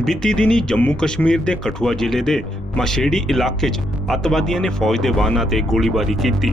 ਬੀਤੀ ਦਿਨੀ ਜੰਮੂ ਕਸ਼ਮੀਰ ਦੇ ਕਠੂਆ ਜ਼ਿਲ੍ਹੇ ਦੇ ਮਾਸ਼ੇੜੀ ਇਲਾਕੇ 'ਚ ਅੱਤਵਾਦੀਆਂ ਨੇ ਫੌਜ ਦੇ ਵਾਹਨਾਂ ਤੇ ਗੋਲੀਬਾਰੀ ਕੀਤੀ,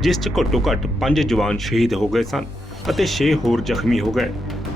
ਜਿਸ 'ਚ ਘੱਟੋ-ਘੱਟ 5 ਜਵਾਨ ਸ਼ਹੀਦ ਹੋ ਗਏ ਸਨ ਅਤੇ 6 ਹੋਰ ਜ਼ਖਮੀ ਹੋ ਗਏ।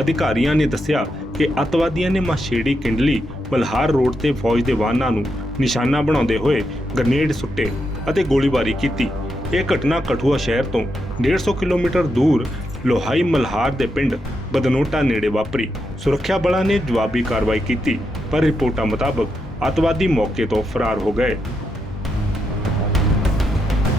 ਅਧਿਕਾਰੀਆਂ ਨੇ ਦੱਸਿਆ ਕਿ ਅੱਤਵਾਦੀਆਂ ਨੇ ਮਾਸ਼ੇੜੀ ਕਿੰਡਲੀ ਬਲਹਾਰ ਰੋਡ ਤੇ ਫੌਜ ਦੇ ਵਾਹਨਾਂ ਨੂੰ ਨਿਸ਼ਾਨਾ ਬਣਾਉਂਦੇ ਹੋਏ ਗ੍ਰਨੇਡ ਸੁੱਟੇ ਅਤੇ ਗੋਲੀਬਾਰੀ ਕੀਤੀ। ਇਹ ਘਟਨਾ ਕਠੂਆ ਸ਼ਹਿਰ ਤੋਂ 150 ਕਿਲੋਮੀਟਰ ਦੂਰ ਲੋਹਾਈ ਮਲਹਾਰ ਦੇ ਪਿੰਡ ਬਦਨੋਟਾ ਨੇੜੇ ਵਾਪਰੀ। ਸੁਰੱਖਿਆ ਬਲਾਂ ਨੇ ਜਵਾਬੀ ਕਾਰਵਾਈ ਕੀਤੀ, ਪਰ ਰਿਪੋਰਟਾਂ ਮੁਤਾਬਕ ਅੱਤਵਾਦੀ ਮੌਕੇ ਤੋਂ ਫਰਾਰ ਹੋ ਗਏ।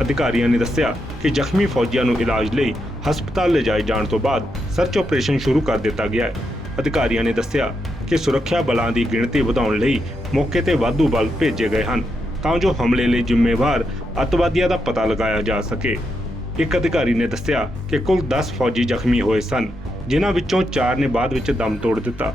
ਅਧਿਕਾਰੀਆਂ ਨੇ ਦੱਸਿਆ ਕਿ ਜ਼ਖਮੀ ਫੌਜੀਆਂ ਨੂੰ ਇਲਾਜ ਲਈ ਹਸਪਤਾਲ ਲਿਜਾਏ ਜਾਣ ਤੋਂ ਬਾਅਦ ਸਰਚ ਆਪਰੇਸ਼ਨ ਸ਼ੁਰੂ ਕਰ ਦਿੱਤਾ ਗਿਆ ਹੈ। ਅਧਿਕਾਰੀਆਂ ਨੇ ਦੱਸਿਆ ਕਿ ਸੁਰੱਖਿਆ ਬਲਾਂ ਦੀ ਗਿਣਤੀ ਵਧਾਉਣ ਲਈ ਮੌਕੇ ਤੇ ਵਾਧੂ ਬਲ ਭੇਜੇ ਗਏ ਹਨ। ਤਾਂ ਜੋ ਹਮਲੇ ਲਈ ਜ਼ਿੰਮੇਵਾਰ ਅੱਤਵਾਦੀਆਂ ਦਾ ਪਤਾ ਲਗਾਇਆ ਜਾ ਸਕੇ। ਇੱਕ ਅਧਿਕਾਰੀ ਨੇ ਦੱਸਿਆ ਕਿ ਕੁੱਲ 10 ਫੌਜੀ ਜ਼ਖਮੀ ਹੋਏ ਸਨ, ਜਿਨ੍ਹਾਂ ਵਿੱਚੋਂ 4 ਨੇ ਬਾਅਦ ਵਿੱਚ ਦਮ ਤੋੜ ਦਿੱਤਾ।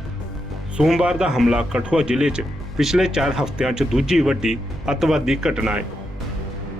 ਸੋਮਵਾਰ ਦਾ ਹਮਲਾ ਕਠੂਆ ਜ਼ਿਲ੍ਹੇ 'ਚ ਪਿਛਲੇ 4 ਹਫ਼ਤਿਆਂ 'ਚ ਦੂਜੀ ਵੱਡੀ ਅੱਤਵਾਦੀ ਘਟਨਾ ਹੈ।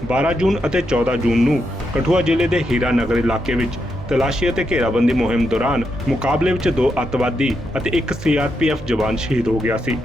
12 ਜੂਨ ਅਤੇ 14 ਜੂਨ ਨੂੰ ਕਠੂਆ ਜ਼ਿਲ੍ਹੇ ਦੇ ਹੀਰਾ ਨਗਰ ਇਲਾਕੇ ਵਿੱਚ ਤਲਾਸ਼ੀ ਅਤੇ ਘੇਰਾਬੰਦੀ ਮੁਹਿੰਮ ਦੌਰਾਨ ਮੁਕਾਬਲੇ ਵਿੱਚ ਦੋ ਅੱਤਵਾਦੀ ਅਤੇ ਇੱਕ ਸੀਆਰਪੀਐਫ ਜਵਾਨ ਸ਼ਹੀਦ ਹੋ ਗਿਆ ਸੀ।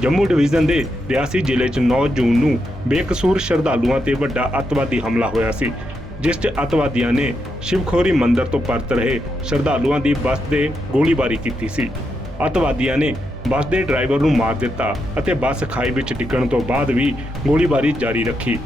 ਜੰਮੂ ਡਿਵੀਜ਼ਨ ਦੇ ਰਿਆਸੀ ਜ਼ਿਲ੍ਹੇ 'ਚ 9 ਜੂਨ ਨੂੰ ਬੇਕਸੂਰ ਸ਼ਰਧਾਲੂਆਂ ਤੇ ਵੱਡਾ ਅੱਤਵਾਦੀ ਹਮਲਾ ਹੋਇਆ ਸੀ ਜਿਸ 'ਚ ਅੱਤਵਾਦੀਆਂ ਨੇ ਸ਼ਿਵਖੋਰੀ ਮੰਦਿਰ ਤੋਂ ਪਰਤ ਰਹੇ ਸ਼ਰਧਾਲੂਆਂ ਦੀ ਬੱਸ ਦੇ ਗੋਲੀਬਾਰੀ ਕੀਤੀ ਸੀ। ਅੱਤਵਾਦੀਆਂ ਨੇ ਬੱਸ ਦੇ ਡਰਾਈਵਰ ਨੂੰ ਮਾਰ ਦਿੱਤਾ ਅਤੇ ਬੱਸ ਖਾਈ ਵਿੱਚ ਡਿੱਗਣ ਤੋਂ ਬਾਅਦ ਵੀ ਗੋਲੀਬਾਰੀ ਜਾਰੀ ਰੱਖੀ।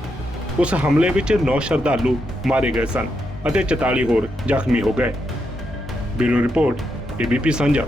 ਉਸ ਹਮਲੇ ਵਿੱਚ 9 ਸ਼ਰਧਾਲੂ ਮਾਰੇ ਗਏ ਸਨ ਅਤੇ 44 ਹੋਰ ਜ਼ਖਮੀ ਹੋ ਗਏ। ਬਿਊਰੋ ਰਿਪੋਰਟ ਏਬੀਪੀ ਸਾਂਝਾ